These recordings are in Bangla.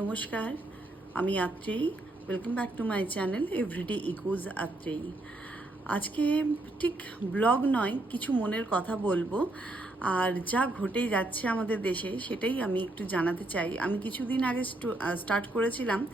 নমস্কার, আমি Atreyi. Welcome back to my channel everyday echoes Atreyi. আজকে ঠিক ব্লগ নয়, কিছু মনের কথা বলব। আর যা ঘটে যাচ্ছে আমাদের দেশে, সেটাই আমি একটু জানাতে চাই। আমি কিছুদিন আগে স্টার্ট করেছিলাম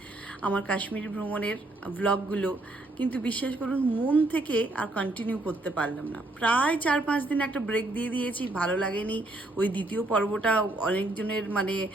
আমার কাশ্মীর ভ্রমণের ব্লগগুলো কিন্তু বিশ্বাস করুন, মন থেকে আর কন্টিনিউ করতে পারলাম না। প্রায় চার পাঁচ দিন একটা ব্রেক দিয়ে দিয়েছি, ভালো লাগেনি। ওই দ্বিতীয় পর্বটা অনেকজনের মানে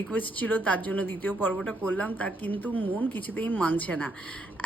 রিকোয়েস্ট ছিল, তার জন্য দ্বিতীয় পর্বটা করলাম, তা কিন্তু মন কিছুতেই মানছে না।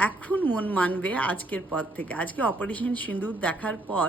এখন মন মানবে আজকের পর থেকে। আজকে অপারেশন সিঁদুর দেখার পর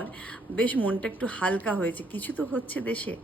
বেশ মনটা একটু হালকা হয়েছে। কিছু তো হচ্ছে দেশে।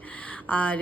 আর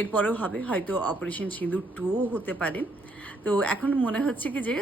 এরপরেও হবে, হয়তো অপারেশন সিঁদুর টুও হতে পারে। তো এখন মনে হচ্ছে কি যে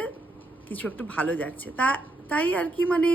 কিছু একটু ভালো যাচ্ছে। তা, তাই আর কি মানে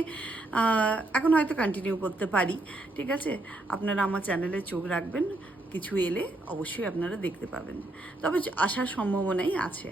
এখন হয়তো কন্টিনিউ করতে পারি, ঠিক আছে? আপনারা আমার চ্যানেলে চোখ রাখবেন, কিছু এলে অবশ্যই আপনারা দেখতে পাবেন। তবে আসার সম্ভাবনাই আছে।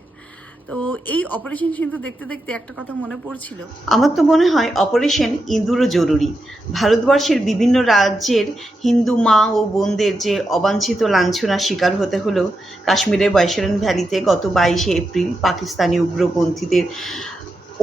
তো এই অপারেশন কিন্তু দেখতে দেখতে একটা কথা মনে পড়ছিল। আমার তো মনে হয় অপারেশন ইঁদুরও জরুরি। ভারতবর্ষের বিভিন্ন রাজ্যের হিন্দু মা ও বোনদের যে অবাঞ্ছিত লাঞ্ছনার শিকার হতে হলো কাশ্মীরের বৈশরণ ভ্যালিতে গত বাইশে এপ্রিল পাকিস্তানি উগ্রপন্থীদের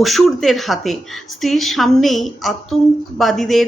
অসুরদের হাতে স্ত্রীর সামনেই আতঙ্কবাদীদের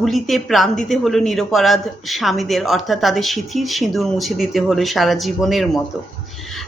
গুলিতে প্রাণ দিতে হলো নিরপরাধ স্বামীদের, অর্থাৎ তাদের শিথির সিঁদুর মুছে দিতে হলো সারা জীবনের মতো।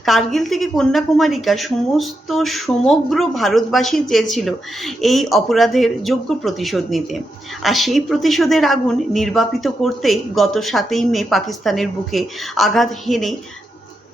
কার্গিল থেকে কন্যাকুমারিকা সমস্ত সমগ্র ভারতবাসী চেয়েছিল এই অপরাধের যোগ্য প্রতিশোধ নিতে। আর সেই প্রতিশোধের আগুন নির্বাপিত করতেই গত সাতই মে পাকিস্তানের বুকে আঘাত হেনে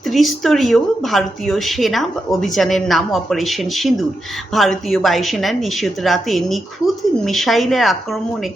ত্রিস্তরীয় ভারতীয় সেনা অভিযানের নাম অপারেশন সিঁদুর। ভারতীয় বায়ুসেনার নিশ্চিত রাতে নিখুঁত মিসাইলের আক্রমণে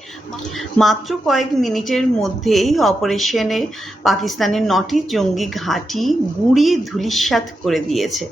মাত্র কয়েক মিনিটের মধ্যেই অপারেশনে পাকিস্তানের নটি জঙ্গি ঘাঁটি গুঁড়িয়ে ধূলিসাৎ করে দিয়েছে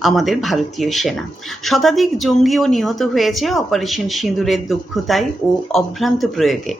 আমাদের ভারতীয় সেনা। শতাধিক জঙ্গিও নিহত হয়েছে অপারেশন সিঁদুরের দক্ষতায় ও অভ্রান্ত প্রয়োগে।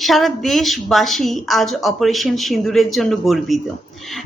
সারা দেশবাসী আজ অপারেশন সিঁদুরের জন্য গর্বিত।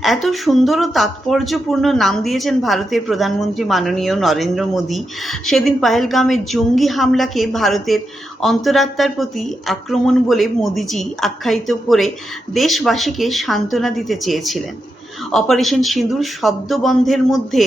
এত সুন্দর ও তাৎপর্যপূর্ণ নাম দিয়েছেন ভারতের প্রধানমন্ত্রী মাননীয় নরেন্দ্র মোদী। সেদিন পাহেলগামের জঙ্গি হামলাকে ভারতের অন্তরাত্মার প্রতি আক্রমণ বলে মোদিজি আখ্যায়িত করে দেশবাসীকে সান্ত্বনা দিতে চেয়েছিলেন। অপারেশন সিঁদুর শব্দবন্ধের মধ্যে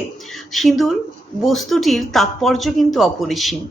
সিঁদুর বস্তুটির তাৎপর্য কিন্তু অপরিসীম।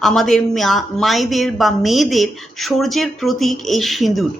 আমাদের মায়েদের বা মেয়েদের সূর্যের প্রতীক এই সিঁদুর।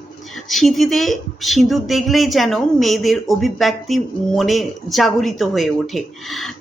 সিঁথিতে, সিঁদুর দেখলেই যেন মেয়েদের অভিব্যক্তি মনে জাগরিত হয়ে ওঠে।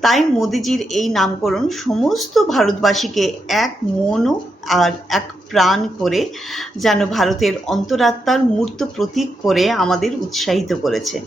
তাই মোদিজির এই নামকরণ সমস্ত ভারতবাসীকে এক মন আর এক প্রাণ করে যেন ভারতের অন্তরাত্মার মূর্ত প্রতীক করে আমাদের উৎসাহিত করেছে।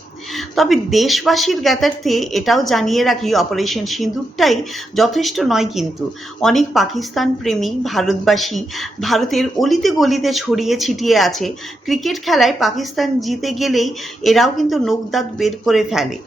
তবে দেশবাসীর জ্ঞাতার্থে এটাও জানিয়ে রাখি, অপারেশন সিঁদুরটাই যথেষ্ট নয় কিন্তু। অনেক পাকিস্তান প্রেমী ভারতবাসী ভারতের অলিতে গলিতে ছড়িয়ে ছিটিয়ে আছে। ক্রিকেট খেলায় পাকিস্তান জিতে গেলেই এরাও কিন্তু নখদাঁত বের করে ফেলে।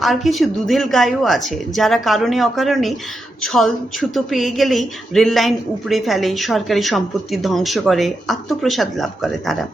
আর কিছু দুধেল গায়েও আছে, যারা কারণে অকারণে ছল ছুতো পেয়ে গেলেই রেল লাইন উপড়ে ফেলে। সরকারি সম্পত্তি ধ্বংস করে, আত্মপ্রসাদ লাভ করে তারা।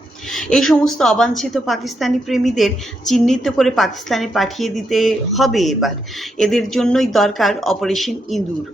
এই সমস্ত অবাঞ্ছিত পাকিস্তানি প্রেমীদের চিহ্নিত করে পাকিস্তানে পাঠিয়ে দিতে হবে এবার। এদের জন্যই দরকার অপারেশন ইঁদুর।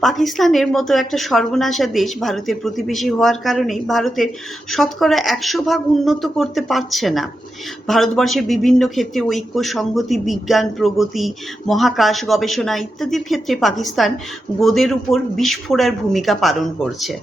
পাকিস্তানের মতো একটা সর্বনাশা দেশ ভারতের প্রতিবেশী হওয়ার কারণেই ভারতের শতকরা একশো ভাগ উন্নত করতে পারছে না। ভারতবর্ষের বিভিন্ন ক্ষেত্রে ঐক্য, সংহতি, বিজ্ঞান, প্রগতি, মহাকাশ, গবেষণা ইত্যাদির ক্ষেত্রে পাকিস্তান গোদের উপর বিস্ফোরার ভূমিকা পালন করছে।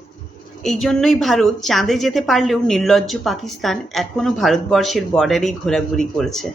এই জন্যই ভারত চাঁদে যেতে পারলেও নির্লজ্জ পাকিস্তান এখনও ভারতবর্ষের বর্ডারেই ঘোরাঘুরি করেছে।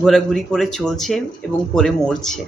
ঘোরাঘুরি করে চলছে এবং করে মরছে।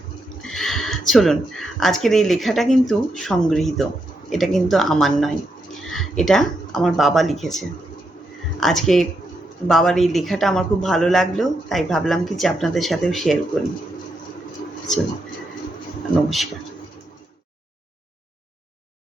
চলুন, আজকের এই লেখাটা কিন্তু সংগৃহীত। এটা কিন্তু আমার নয়। এটা আমার বাবা লিখেছে। আজকে বাবার এই লেখাটা আমার খুব ভালো লাগল, তাই ভাবলাম কি যে আপনাদের সাথেও শেয়ার করি। চলুন, নমস্কার।